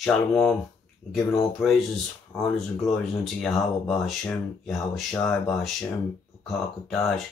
Shalom, giving all praises, honors, and glories unto Yahweh Ba'ashem, Yahweh Shai Ba'ashem, Kodash.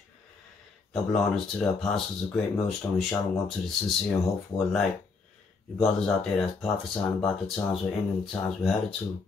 Double honors to the apostles of Great Millstone and Shalom to the sincere and hopeful alike. You brothers out there that's prophesying about the times we're in and the times we're headed to.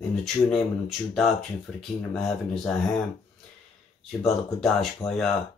In the true name and the true doctrine for the kingdom of heaven is at hand. It's your brother Kodash Paya.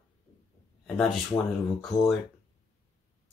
And I just wanted to record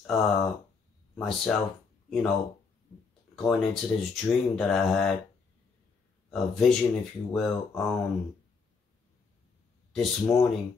uh, myself, you know, going into this dream that I had, a vision, if you will, um, this morning.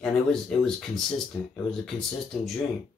And it was, it was consistent. It was a consistent dream.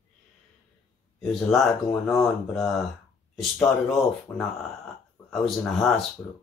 There was a lot going on, but, uh, it started off when I, I was in a hospital.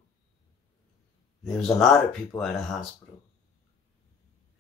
There was a lot of people at a hospital.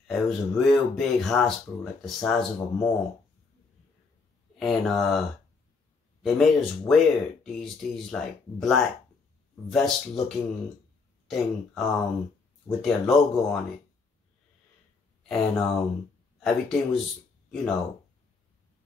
It was a real big hospital, like the size of a mall. And, uh, they made us wear these these like black vest looking thing um with their logo on it. And um everything was you know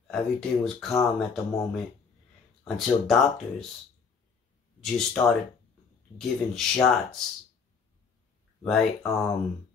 everything was calm at the moment until doctors just started giving shots right? Um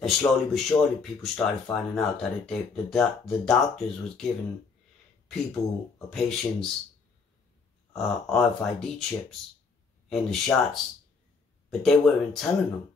and slowly but surely people started finding out that it, they, the, the doctors was giving people or patients uh, RFID chips and the shots, but they weren't telling them.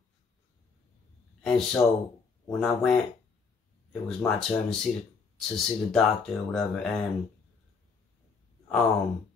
And so when I went, it was my turn to see the to see the doctor or whatever, and um,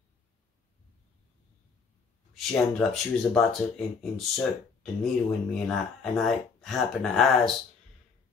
she ended up she was about to in, insert the needle in me, and I and I happened to ask,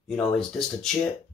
you know, is this the chip?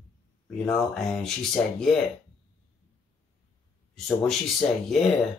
You know, and she said, yeah. So when she said, yeah,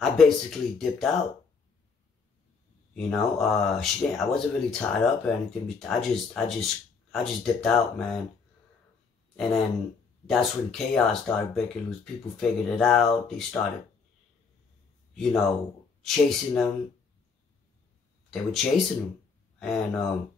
I basically dipped out. You know, uh, she didn't, I wasn't really tied up or anything. I just, I just, I just dipped out, man. And then that's when chaos started breaking loose. People figured it out. They started, you know, chasing them. They were chasing them. And, um,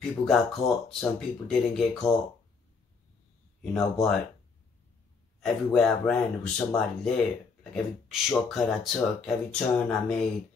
people got caught. Some people didn't get caught. You know, but everywhere I ran, there was somebody there. Like every shortcut I took, every turn I made,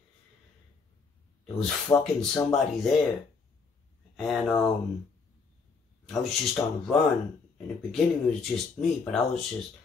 there was fucking somebody there. And um, I was just on the run. In the beginning, it was just me, but I was just,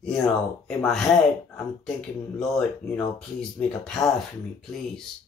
you know, in my head, I'm thinking, Lord, you know, please make a path for me, please.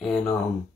And um,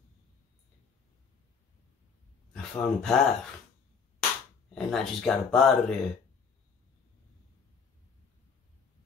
I found a path and I just got up out of there.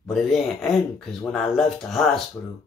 But it didn't end because when I left the hospital,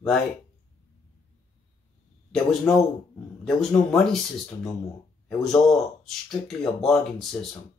right, there was no there was no money system no more. It was all strictly a bargain system.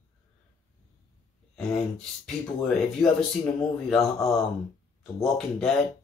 And people were if you ever seen the movie the um The Walking Dead,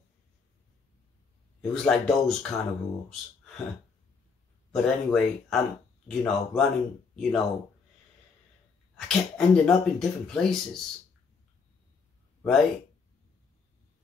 it was like those kind of rules. but anyway, I'm you know, running, you know, I kept ending up in different places. Right?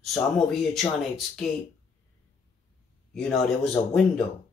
So I'm over here trying to escape. You know, there was a window.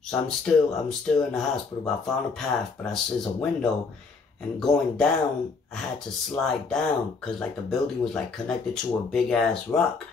So I'm still, I'm still in the hospital, but I found a path, but I there's a window and going down, I had to slide down because like the building was like connected to a big ass rock.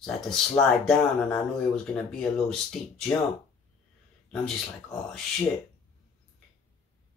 So I had to slide down and I knew it was going to be a little steep jump. And I'm just like, oh shit.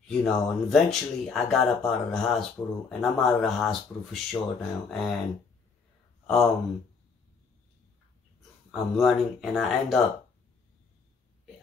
You know, and eventually I got up out of the hospital and I'm out of the hospital for sure now. And um I'm running and I end up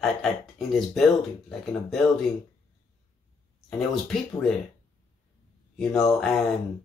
at, at in this building, like in a building, and there was people there, you know, and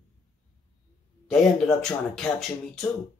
they ended up trying to capture me too.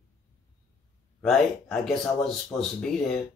Right? I guess I wasn't supposed to be there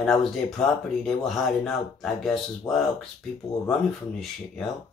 and I was their property. They were hiding out, I guess, as well, because people were running from this shit, yo.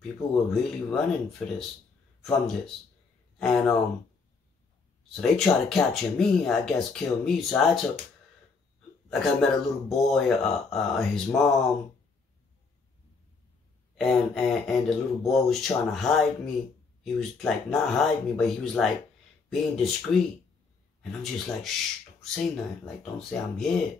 People were really running for this, from this. And, um, so they tried to capture me, I guess kill me. So I took, like I met a little boy, uh, uh, his mom, and, and, and the little boy was trying to hide me. He was like, not hide me, but he was like being discreet. And I'm just like, shh, don't say nothing. Like, don't say I'm here.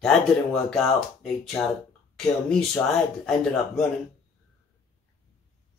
That didn't work out. They tried to kill me. So I had, ended up running.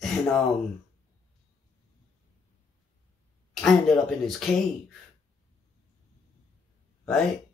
And um I ended up in this cave. Right?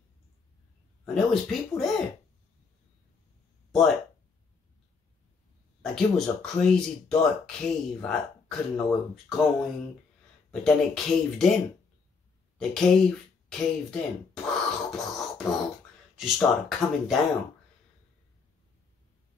And there was people there. But like it was a crazy dark cave. I couldn't know where it was going. But then it caved in. The cave caved in. Just started coming down.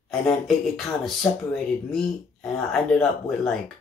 And then it, it kind of separated me and I ended up with like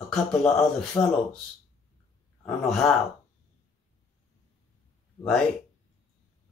a couple of other fellows. I don't know how. Right?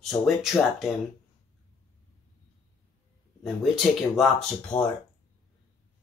So we're trapped in. And we're taking rocks apart.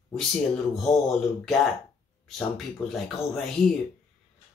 We see a little hole, a little gap. Some people's like, oh, right here.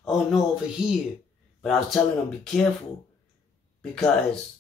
Oh, no, over here. But I was telling them, be careful. Because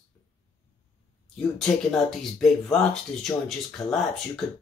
you taking out these big rocks, this joint just collapsed. You could,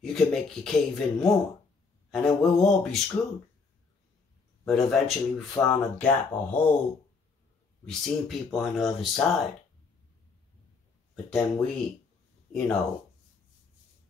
you could make your cave in more. And then we'll all be screwed. But eventually we found a gap, a hole. We seen people on the other side. But then we, you know,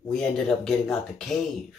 we ended up getting out the cave.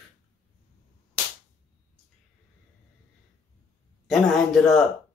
Then I ended up,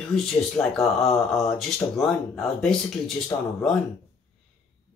it was just like a, a, a, just a run. I was basically just on a run,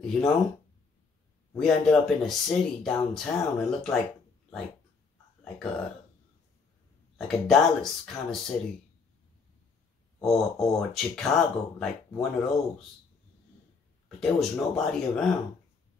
you know? We ended up in a city downtown. It looked like, like, like a, like a Dallas kind of city or or Chicago, like one of those. But there was nobody around,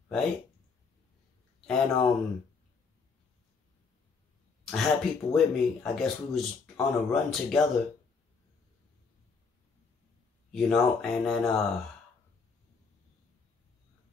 right? And um I had people with me. I guess we was on a run together. You know, and then uh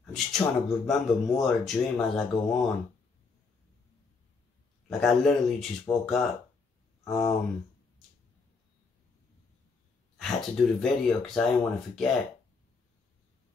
I'm just trying to remember more dream as I go on. Like I literally just woke up um, I had to do the video because I didn't want to forget.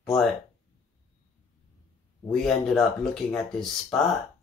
But we ended up looking at this spot.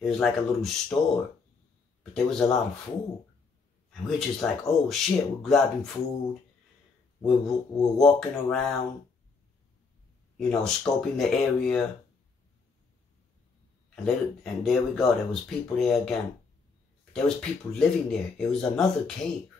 It was like a little store, but there was a lot of food. And we are just like, oh shit, we're grabbing food. We're, we're walking around, you know, scoping the area. And, then, and there we go. There was people there again. There was people living there. It was another cave.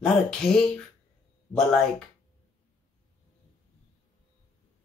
Not a cave, but like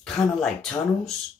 kind of like tunnels,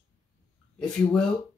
if you will.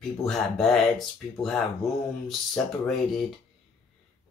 People had beds, people had rooms separated,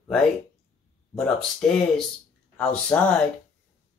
right? But upstairs, outside,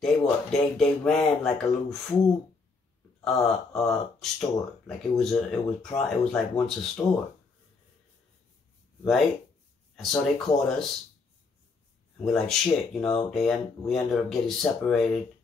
they were they they ran like a little food uh uh store. Like it was a it was pro it was like once a store right? And so they caught us. And we're like, shit, you know, they en- we ended up getting separated.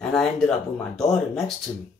And I ended up with my daughter next to me.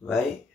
Right?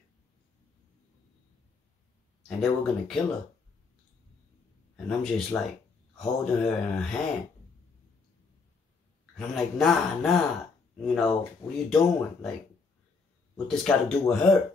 And they were to kill her. And I'm just like holding her in her hand. And I'm like, nah, nah. You know, what are you doing? Like, what this got to do with her?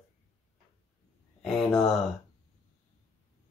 And, uh,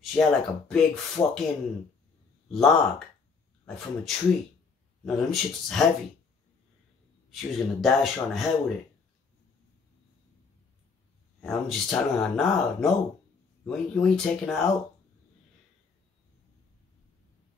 she had like a big fucking log, like from a tree. You know, them shit's heavy. She was gonna dash on the head with it. And I'm just telling her, nah, no, you ain't, you ain't taking her out.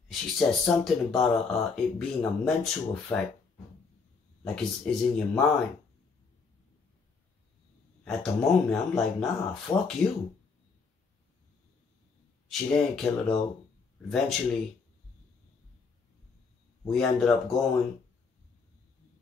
She said something about a, uh, it being a mental effect, like it's, it's in your mind. At the moment, I'm like, nah, fuck you. She didn't kill her though. Eventually, we ended up going.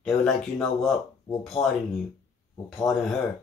They were like, you know what? We'll pardon you. We'll pardon her.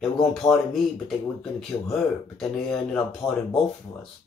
They were to pardon me, but they were going to kill her. But then they ended up pardoning both of us.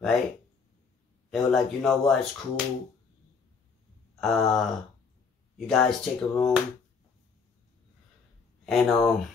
Right? They were like, you know what? It's cool. Uh, you guys take a room. And um,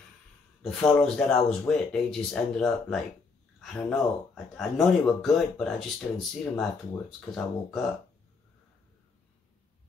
the fellows that I was with, they just ended up like I don't know. I, I know they were good, but I just didn't see them afterwards because I woke up.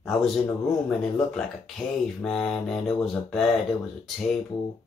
I was in the room and it looked like a cave, man. And there was a bed, there was a table.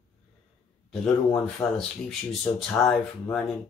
The little one fell asleep. She was so tired from running.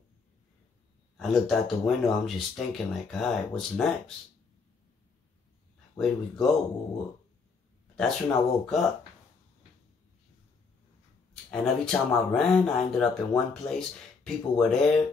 I looked out the window. I'm just thinking, like, all right, what's next? Where do we go? That's when I woke up. And every time I ran, I ended up in one place. People were there.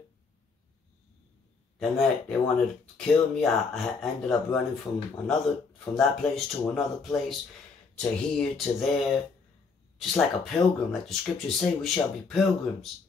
Then they, they wanted to kill me. I, I ended up running from another, from that place to another place, to here, to there. Just like a pilgrim, like the scriptures say, we shall be pilgrims.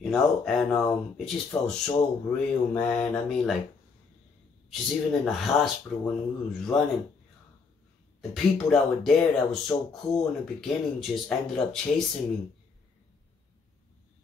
You know, and um, it just felt so real, man. I mean, like, just even in the hospital when we was running, the people that were there that was so cool in the beginning just ended up chasing me.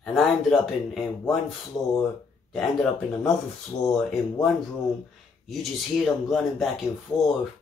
And I ended up in, in one floor they ended up in another floor in one room. You just hear them running back and forth.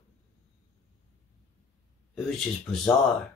It was just bizarre.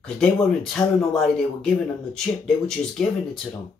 Because they weren't telling nobody they were giving them the chip. They were just giving it to them.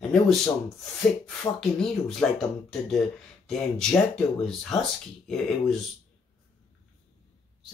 And there was some thick fucking needles. Like the, the, the, the injector was husky. It, it was...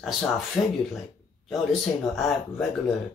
That's how I figured. Like, yo, this ain't a regular,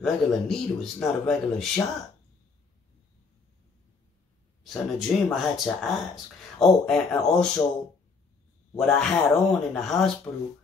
regular needle. It's not a regular shot. So in the dream, I had to ask. Oh, and, and also, what I had on in the hospital,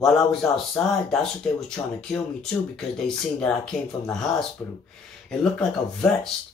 while I was outside, that's what they was trying to kill me too, because they seen that I came from the hospital. It looked like a vest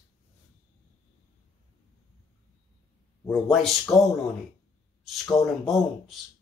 with a white skull on it, skull and bones.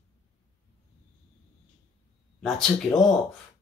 And I took it off.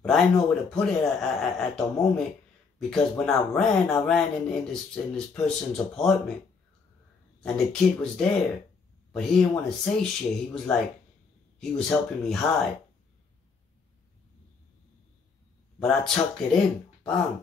But I didn't know where to put it at, at, at the moment because when I ran, I ran in, in this in this person's apartment. And the kid was there. But he didn't want to say shit. He was like, he was helping me hide. But I tucked it in. Bang.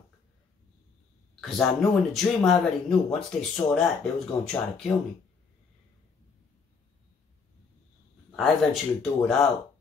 Because I knew in the dream, I already knew. Once they saw that, they was going to try to kill me. I eventually threw it out.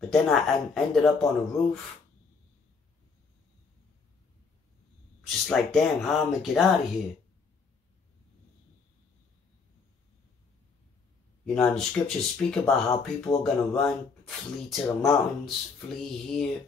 But then I, ended up on a roof Just like, damn, how am I gonna get out of here? You know, and the scriptures speak about how people are gonna run, flee to the mountains, flee here.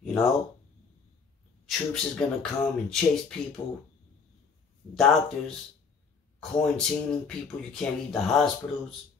You know, troops is gonna come and chase people. Doctors quarantining people. You can't leave the hospitals.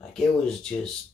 Like it was just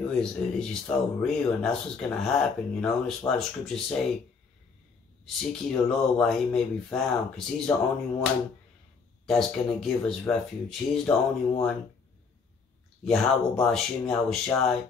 it was it just felt real and that's what's gonna happen you know that's why the scriptures say seek ye the lord while he may be found because he's the only one that's gonna give us refuge. He's the only one. Yahweh bashim yahweh shai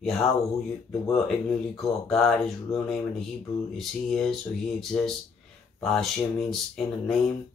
yahweh who you, the world ignorantly call god his real name in the hebrew is he is or he exists. Bashim means in the name.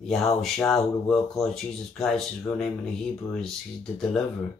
Yahweh Shai, who the world calls Jesus Christ, his real name in the Hebrew is he's the deliverer.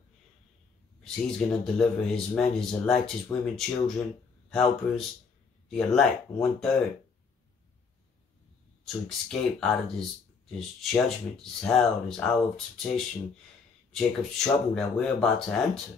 Because he's going to deliver his men, his elect, his women, children, helpers, the elect, one third, to escape out of this, this judgment, this hell, this hour of temptation, Jacob's trouble that we're about to enter.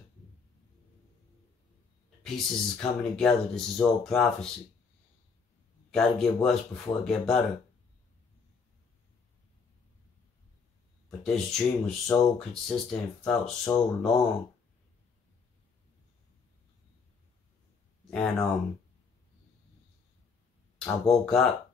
The pieces is coming together. This is all prophecy. Got to get worse before it get better. But this dream was so consistent and felt so long And um, I woke up,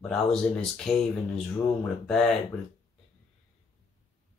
but I was in this cave in this room with a bed. With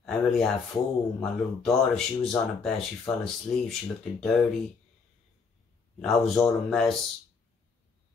I didn't really have food. My little daughter, she was on the bed. She fell asleep. She looked dirty. And I was all a mess.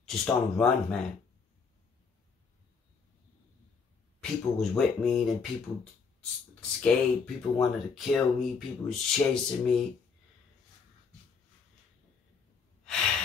Just on a run, man. People was with me, and people escaped. People wanted to kill me. People was chasing me.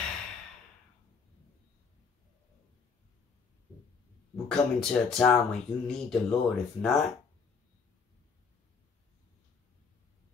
We're coming to a time where you need the Lord. If not,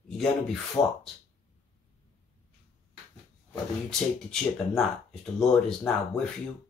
you're going to be fucked. Whether you take the chip or not. If the Lord is not with you,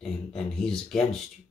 then, then he's against you.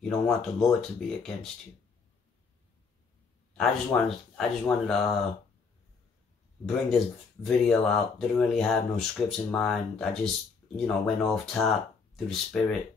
You don't want the Lord to be against you. I just wanted, I just wanted to uh, bring this video out. Didn't really have no scripts in mind. I just, you know, went off top through the spirit.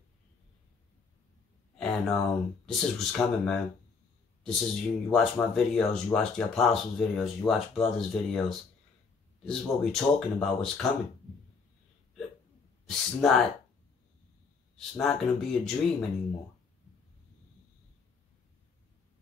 And um, this is what's coming, man. This is, you, you watch my videos, you watch the apostles' videos, you watch brothers' videos. This is what we're talking about, what's coming. it's not, it's not going to be a dream anymore.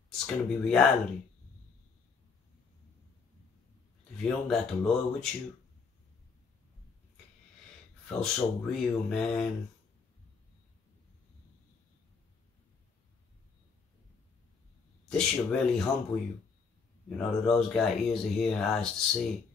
It's going to be reality. If you don't got the Lord with you, felt so real, man. This should really humble you. You know, those got ears to hear and eyes to see.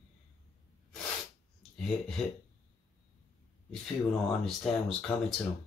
These people don't understand what's coming to them.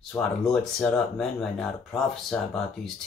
That's why the Lord set up men right now to prophesy about these,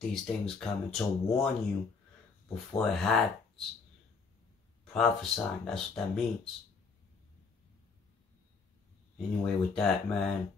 these things coming, to warn you before it happens. Prophesying, that's what that means. Anyway, with that, man,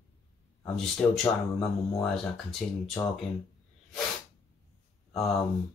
I'm just still trying to remember more as I continue talking. Um,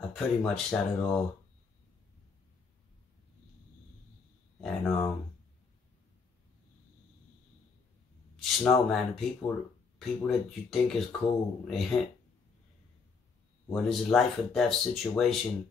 I pretty much said it all. And, um, just know, man, the people, people that you think is cool, when it's a life or death situation,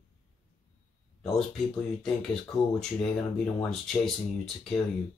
those people you think is cool with you, they're gonna be the ones chasing you to kill you.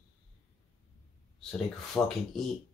So they could fucking eat.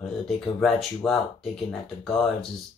Or they could rat you out thinking that the guards is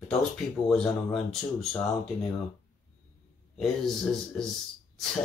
but those people was on a run too, so I don't think they're gonna is is is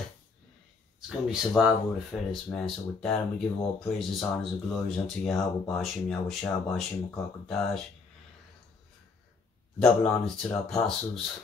it's gonna be survival of the fittest, man. So with that, I'm gonna give all praises, honors, and glories unto Yahweh Bashim, Yahweh Shah Bashim Makakadash. Double honors to the apostles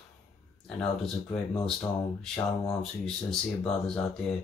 and elders of Great Millstone. Shalom to you sincere brothers out there.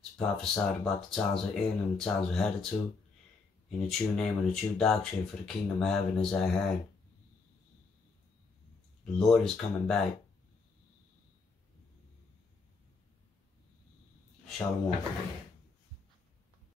It's prophesied about the times we're in and the times we're headed to. In the true name and the true doctrine for the kingdom of heaven is at hand. The Lord is coming back. Shalom.